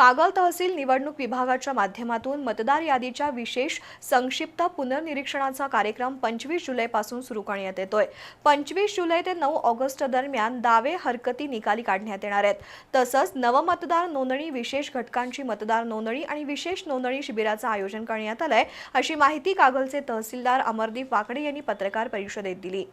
कागल तहसील निवडणूक विभागाच्या माध्यमातून मतदार यादीच्या विशेष संक्षिप्त पुनर्निरीक्षणाचा कार्यक्रम पंचवीस जुलैपासून सुरू करण्यात येतोय. पंचवीस जुलै ते नऊ ऑगस्ट दरम्यान दावे हरकती निकाली काढण्यात येणार आहेत. तसंच नवमतदार नोंदणी विशेष घटकांची मतदार नोंदणी आणि विशेष नोंदणी शिबिराचं आयोजन करण्यात आलंय अशी माहिती कागलचे तहसीलदार अमरदीप वाकडे यांनी पत्रकार परिषदेत दिली.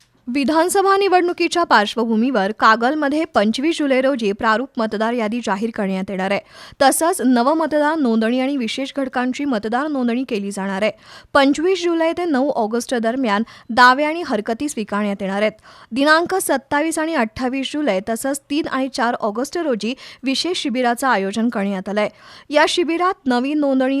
विधानसभा निवडणुकीच्या पार्श्वभूमीवर कागलमध्ये पंचवीस जुलै रोजी प्रारूप मतदार यादी जाहीर करण्यात येणार आहे. तसंच नवमतदार नोंदणी आणि विशेष घटकांची मतदार नोंदणी केली जाणार आहे. पंचवीस जुलै ते नऊ ऑगस्ट दरम्यान दावे आणि हरकती स्वीकारण्यात येणार आहेत. दिनांक सत्तावीस आणि अठ्ठावीस जुलै तसंच तीन आणि चार ऑगस्ट रोजी विशेष शिबिराचं आयोजन करण्यात आलं आहे या शिबिरात नवीन नोंदणी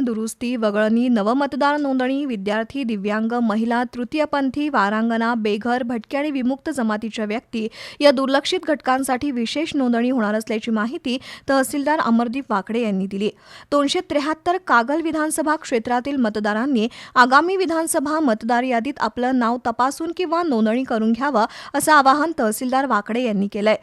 दुरुस्ती वगळणी नवमतदार नोंदणी विद्यार्थी दिव्यांग महिला तृतीयपंथी वारांगणा बेघर आणि विमुक्त जमातीच्या व्यक्ती. या दुर्लक्षित घटकांसाठी विशेष नोंदणी होणार असल्याची माहिती तहसीलदार अमरदीप वाकडे यांनी दिली. दोनशे त्र्याहत्तर कागल विधानसभा क्षेत्रातील मतदारांनी आगामी विधानसभा मतदार यादीत आपलं नाव तपासून किंवा नोंदणी करून घ्यावं असं आवाहन तहसीलदार वाकडे यांनी केलंय.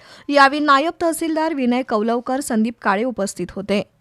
यावेळी नायब तहसीलदार विनय कौलवकर संदीप काळे उपस्थित होते.